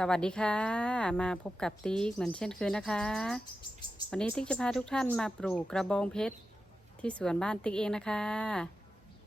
สวัสดีค่ะ มาพบกับติ๊กเหมือนเช่นเคยนะคะ วันนี้ติ๊กจะพาทุกท่านมาปลูกกระบองเพชรที่สวนบ้านติ๊กเองนะคะ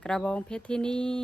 กระบองเพชรที่นี่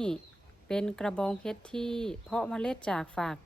เป็นกระบองเพชรที่เพาะเมล็ดจากฝัก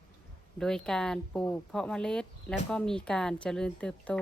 โดยการปลูกเพาะเมล็ด แล้วก็มีการเจริญเติบโต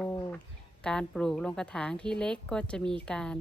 การปลูกลงกระถางที่เล็กก็จะมีการ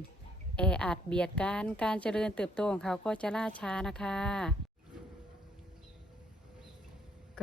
แออัดเบียดกันการเจริญเติบโตของเขาก็จะล่าช้านะคะ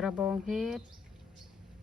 กระบองเพชร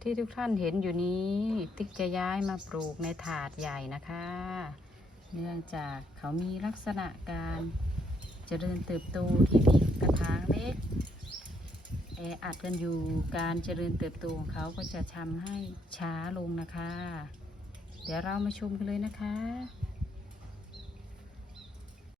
ที่ทุกท่านเห็นอยู่นี้ ติ๊กจะย้ายมาปลูกในถาดใหญ่นะคะ เนื่องจากเขามีลักษณะการเจริญเติบโตที่มีกระถางเล็กแออัดกันอยู่การเจริญเติบโตของเขาก็จะทำให้ช้าลงนะคะ เดี๋ยวเรามาชมกันเลยนะคะ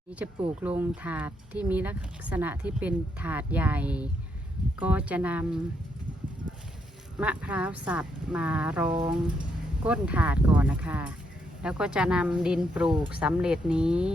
นี่จะปลูกลงถาดที่มีลักษณะที่เป็นถาดใหญ่ ก็จะนำ มะพร้าวสับมารองก้นถาดก่อนนะคะ แล้วก็จะนำดินปลูกสำเร็จนี้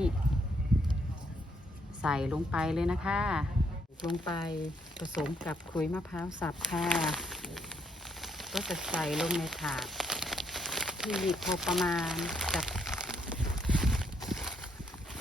ใส่ลงไปเลยนะคะลงไปผสมกับขุยมะพร้าวสับค่ะ ก็จะใส่ลงในถาด ที่พอประมาณกับ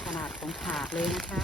ขนาดของถาดเลยนะคะ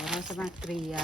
ดี๋ยวเราจะมาเกลี่ย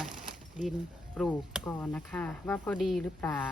ดินปลูกก่อนนะคะ ว่าพอดีหรือเปล่า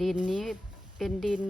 ดินนี้เป็นดิน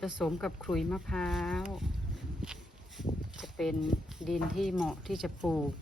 ผสมกับขลุยมะพร้าว จะเป็นดินที่เหมาะที่จะปลูก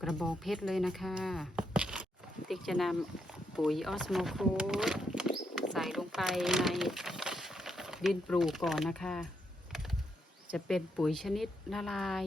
กระบอกเพชรเลยนะคะ ติ๊กจะนำปุ๋ยออสโมโคสใส่ลงไปในดินปลูกก่อนนะคะ จะเป็นปุ๋ยชนิดละลาย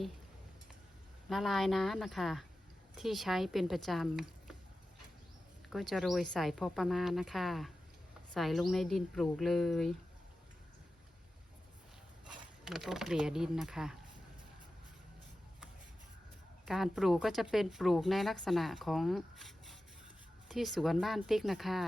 ละลายน้ำนะคะ ที่ใช้เป็นประจำก็จะโรยใส่พอประมาณนะคะ ใส่ลงในดินปลูกเลย แล้วก็เกลี่ยดินนะคะ การปลูกก็จะเป็นปลูกในลักษณะของที่สวนบ้านติ๊กนะคะ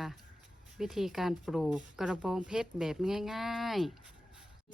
วิธีการปลูกกระบองเพชรแบบง่าย ๆ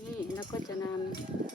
นี่แล้วก็จะน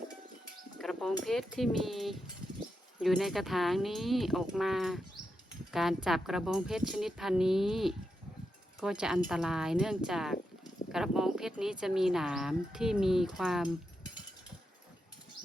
ำกระบองเพชรที่มีอยู่ในกระถางนี้ออกมา การจับกระบองเพชรชนิดพันธุ์นี้ ก็จะอันตรายเนื่องจากกระบองเพชรนี้จะมีหนามที่มีความ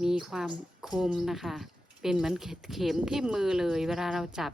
มีความคมนะคะ เป็นเหมือนเข็มที่มือเลย เวลาเราจับ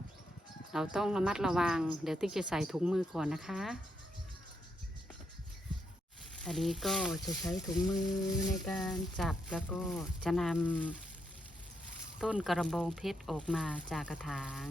เราต้องระมัดระวัง เดี๋ยวติ๊กจะใส่ถุงมือก่อนนะคะ อันนี้ก็จะใช้ถุงมือในการจับแล้วก็จะนำต้นกระบองเพชรออกมาจากกระถาง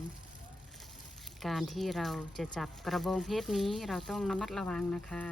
การที่เราจะจับกระบองเพชรนี้เราต้องระมัดระวังนะคะ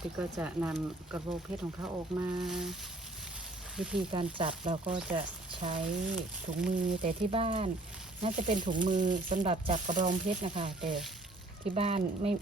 ที่ก็จะนำกระบองเพชรของเขาออกมา วิธีการจับเราก็จะใช้ถุงมือแต่ที่บ้าน น่าจะเป็นถุงมือสำหรับจับกระบองเพชรนะคะ แต่ที่บ้านไม่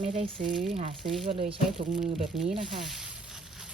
ไม่ได้ซื้อหาซื้อก็เลยใช้ถุงมือแบบนี้นะคะ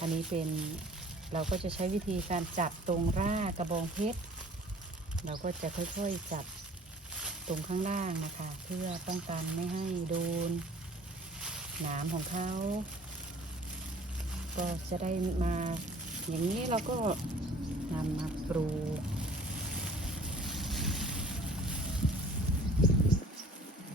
อันนี้เป็นเราก็จะใช้วิธีการจับตรงรากกระบองเพชร เราก็จะค่อยๆจับตรงข้างล่างนะคะ เพื่อป้องกันไม่ให้โดนหนามของเขา ก็จะได้มา อย่างนี้เราก็นำมาปลูก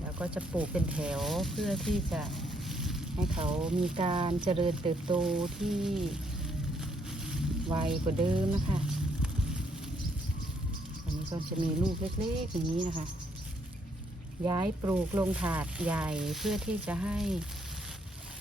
แล้ว ก็จะปลูกเป็นแถวเพื่อที่จะให้เขามีการเจริญเติบโตที่ไวกว่าเดิมนะคะ อันนี้ก็จะมีลูกเล็กๆอย่างนี้นะคะ ย้ายปลูกลงถาดใหญ่เพื่อที่จะให้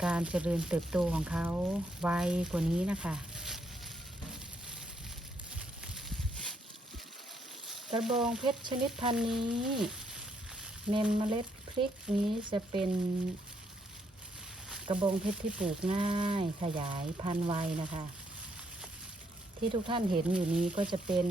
การเจริญเติบโตของเขาไวกว่านี้นะคะ กระบองเพชรชนิดพันธุ์นี้ เมมเมล็ด พริกนี้จะเป็นกระบองเพชรที่ปลูกง่ายขยายพันธุ์ไวนะคะ ที่ทุกท่านเห็นอยู่นี้ก็จะเป็น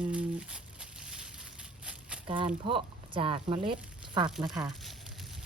การเพาะจากเมล็ดฝักนะคะ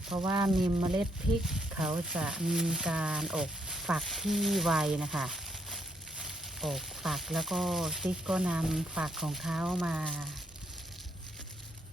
เพราะว่ามีเมล็ดพริกเขาจะมีการออกฝักที่ไวนะคะออกฝักแล้วก็ติ๊กก็นำฝักของเขามา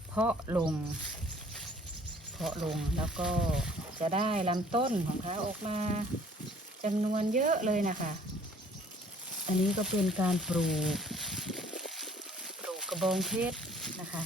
เพาะลง เพาะลงแล้วก็จะได้ลำต้นของเขาออกมาจำนวนเยอะเลยนะคะ อันนี้ก็เป็นการปลูก ปลูกกระบองเพชรนะคะ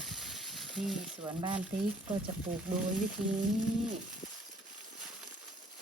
ที่สวนบ้านติ๊กก็จะปลูกโดยวิธีนี้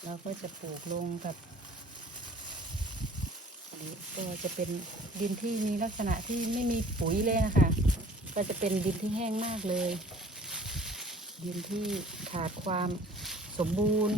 เราก็จะปลูกลงกับอันนี้ก็จะเป็นดินที่มีลักษณะที่ไม่มีปุ๋ยเลยนะคะ ก็จะเป็นดินที่แห้งมากเลย ดินที่ขาดความสมบูรณ์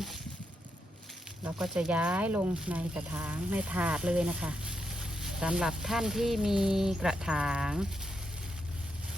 เราก็จะย้ายลงในกระถางในถาดเลยนะคะสำหรับท่านที่มีกระถาง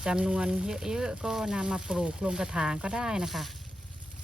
จำนวนเยอะๆก็นำมาปลูกลงกระถางก็ได้นะคะ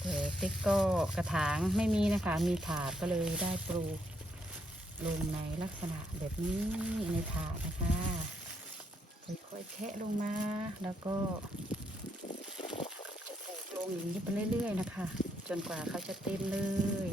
แต่ติ๊กก็กระถางไม่มีนะคะ มีถาดก็เลยได้ปลูกลงในลักษณะแบบนี้ในถาดนะคะค่อยๆแคะลงมาแล้วก็ งอย่างนี้ไปเรื่อย ๆ นะคะ จนกว่าเขาจะเต็มเลย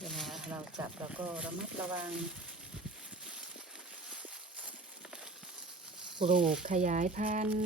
เวลาเราจับเราก็ระมัดระวังปลูกขยายพันธุ์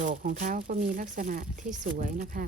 ดอกของเขาก็มีลักษณะที่สวยนะคะ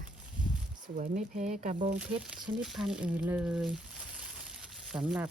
สวยไม่แพ้กระบองเพชรชนิดพันธุ์อื่นเลยสำหรับ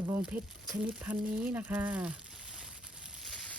ระบองเพชรชนิดพันนี้นะคะ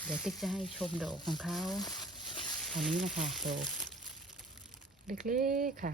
เดี๋ยวติ๊กจะให้ชมดอกของเขาอันนี้นะคะดอกเล็กๆค่ะ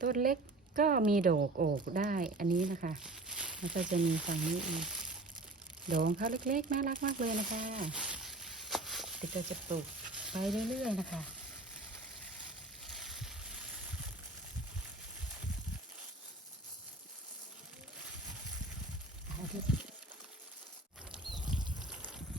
ต้นเล็กก็มีดอกออกได้อันนี้นะคะแล้วก็จะมีฝั่งนี้อีกดอกเขาเล็กๆน่ารักมากเลยนะคะติ๊กก็จะปลูกไปเรื่อยๆนะคะ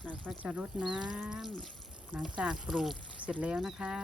เราก็จะรดน้ำหลังจากปลูกเสร็จแล้วนะคะ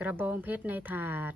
กระบองเพชรในถาด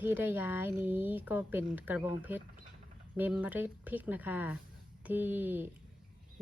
ที่ได้ย้ายนี้ก็เป็นกระบองเพชรเมมริดพริกนะคะ ที่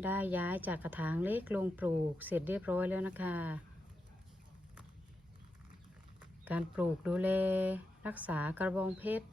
ได้ย้ายจากกระถางเล็กลงปลูกเสร็จเรียบร้อยแล้วนะคะ การปลูกดูแลรักษากระบองเพชร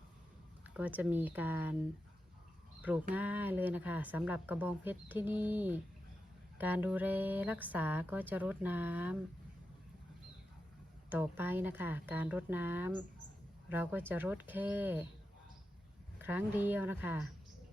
ก็จะมีการปลูกง่ายเลยนะคะสำหรับกระบองเพชรที่นี่ การดูแลรักษาก็จะรดน้ำต่อไปนะคะ การรดน้ำเราก็จะรดแค่ ครั้งเดียวนะคะ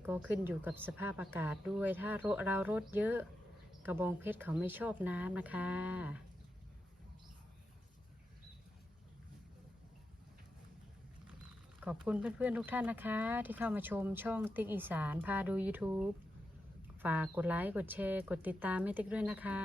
ก็ขึ้นอยู่กับสภาพอากาศด้วย ถ้าเรารดเยอะกระบองเพชรเขาไม่ชอบน้ำนะคะ อบคุณเพื่อนๆทุกท่านนะคะ ที่เข้ามาชมช่องติ๊กอีสานพาดู YouTube ฝากกดไลค์กดแชร์ กดติดตามให้ติ๊กด้วยนะคะ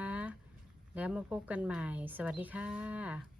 แล้วมาพบกันใหม่ สวัสดีค่ะ